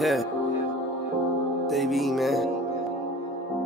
Yeah. Dave E, man.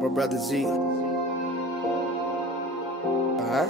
My brother Z. Uh huh.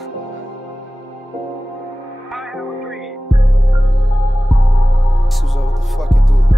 Suzo, what the fuck you doing?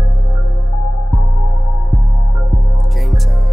Game time.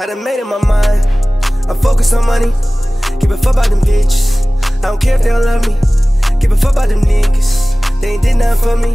I done made up my mind. I'm focused on money. Give a fuck about them bitches. I don't care if they don't love me. Give a fuck about them niggas. They ain't did nothing for me.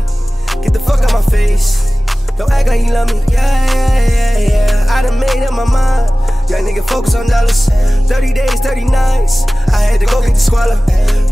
Get the fuck out my face. Don't act like you love me. Yeah, yeah, yeah, yeah. I done made up my mind. Young nigga focus on dollars. 30 days, 30 nights. I had to go get the squalor.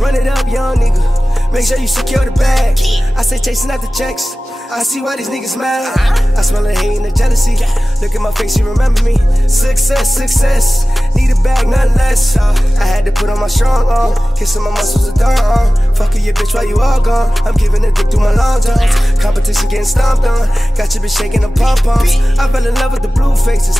Run it up, young nigga. Make sure you secure the bag. I say chasing the checks. I see why these niggas mad. I smell the hate and the jealousy. Look at my face, you remember me. Success, success. Need a bag, nothing less. I had to put on my strong arm. Kissing my muscles a dark arm. Fucking your bitch while you all gone. I'm giving a dick through my long johns. Competition getting stomped on. Got your bitch shaking the pom poms. I fell in love with the blue faces.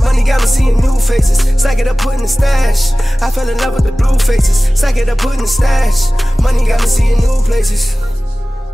Money got me seeing new faces. Stack it up, put in the stash. I fell in love with the blue faces. Stack it up, put in the stash. Money got me seeing new places.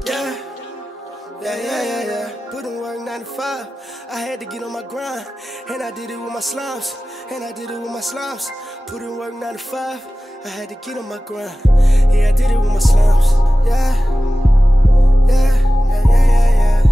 Yeah. Yeah, yeah, yeah, yeah. Put in work 95. I had to get on my grind. And I did it with my slums. And I did it with my slums. Put in work 95. I had to get on my grind. Yeah, I did it with my slums. Yeah. Yeah, yeah, yeah, yeah, yeah.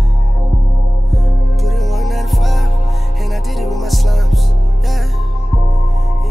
Put in work 95. And I did it with my slums. Yeah.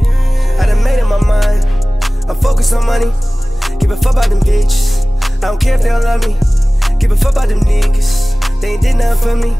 Yeah. I done made up my mind. I'm focused on money. Give a fuck about them bitches. I don't care if they don't love me. A fuck about them niggas. They ain't did nothing for me.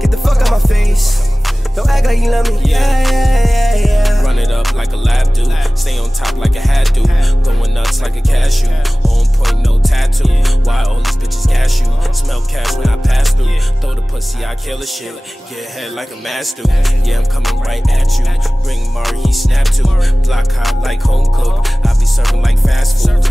Get the fuck out my face. Don't act like you love me. Yeah, yeah, yeah, yeah. Run it up like a lab do. Stay on top like a hat do. Going nuts like a cashew. On point, no tattoo. Why all these bitches gas you? Smell cash when I pass through. Throw the pussy, I kill the shit. Get head like a master. Yeah, I'm coming right at you. Bring Mari, he snap to. Block hot like home cook. I be serving like fast food.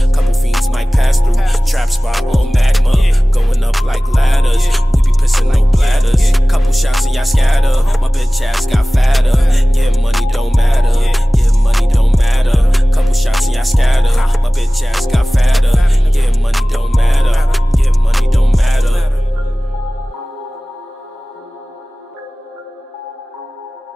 Fiends might pass through. Trap spot magma. Going up like ladders. We be pissing no bladders. Couple shots and y'all scatter. My bitch ass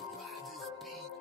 Buy this beat.